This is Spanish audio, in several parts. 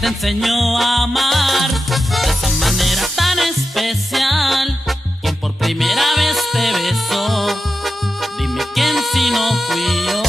te enseñó a amar de esa manera tan especial? ¿Quién por primera vez te besó? Dime quién si no fui yo.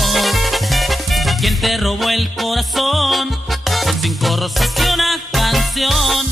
¿Quién te robó el corazón? Con cinco rosas y una canción.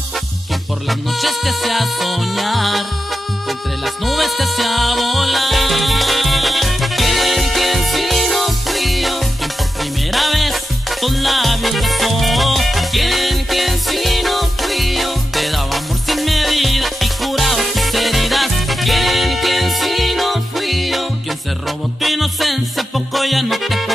¿Quién por las noches te hacía soñar?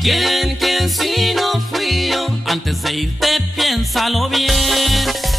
quién, quién si no fui yo. Antes de irte, piénsalo bien.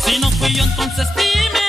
Si no fui yo, entonces dime.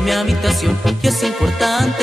mi habitación y es importante.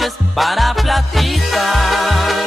noches para platicar.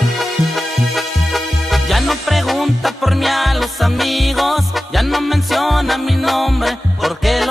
Ya no pregunta por mí a los amigos, ya no menciona mi nombre porque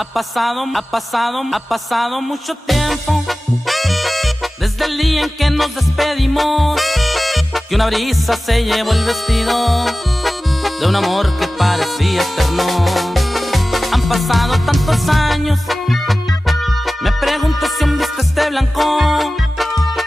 Ha pasado, ha pasado, ha pasado mucho tiempo. Desde el día en que nos despedimos Que una brisa se llevó el vestido De un amor que parecía eterno. Han pasado tantos años. Me pregunto si aún viste este blanco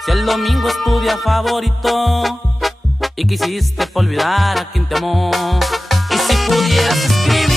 Si el domingo es tu día favorito Y quisiste olvidar a quien te amó. Y si pudieras escribir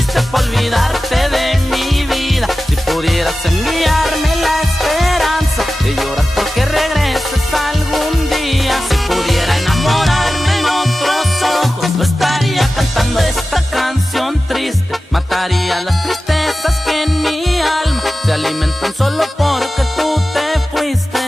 hiciste por olvidarte de mi vida. Si pudieras enviarme la esperanza de llorar porque regreses algún día. Si pudiera enamorarme en otros ojos, no estaría cantando esta canción triste. Mataría las tristezas que en mi alma se alimentan solo porque tú te fuiste.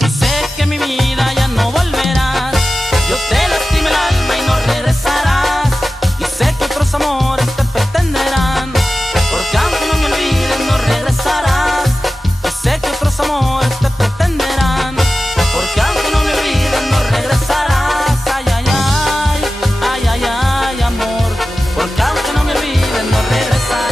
Y sé que mi vida ya no volverás. Yo te lastimé el alma y no regresarás. Y sé que otros amores.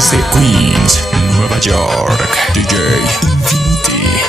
Desde Queens, Nueva York, DJ Infinity.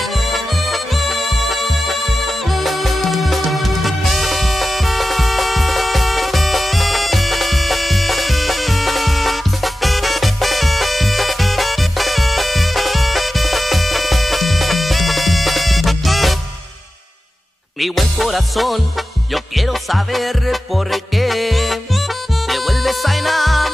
Mi buen corazón, yo quiero saber por qué te vuelves a enamorar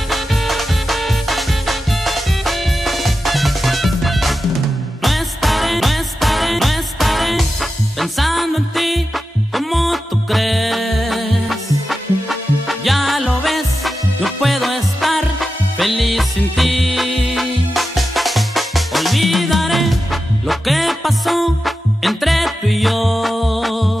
entre tú y yo.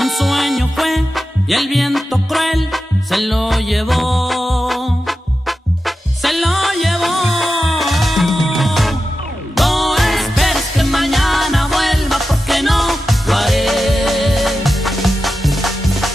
Un sueño fue y el viento cruel se lo llevó. Se lo llevó. No esperes que mañana vuelva porque no lo haré.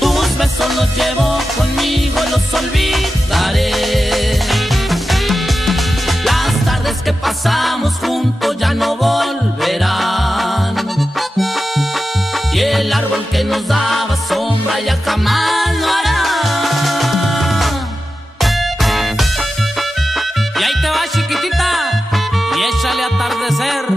Tus besos los llevo conmigo y los olvidaré. Las tardes que pasamos juntos nos daba sombra ya jamás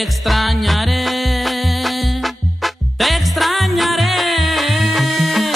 te extrañaré. Te extrañaré.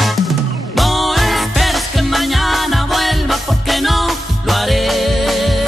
No esperes que mañana vuelva porque no lo haré.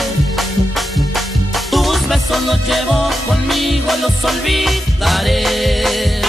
Tus besos los llevo conmigo y los olvidaré.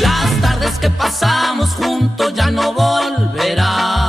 Las tardes que pasamos juntos ya no volverán.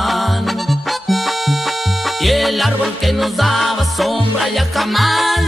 nos daba sombra ya jamás.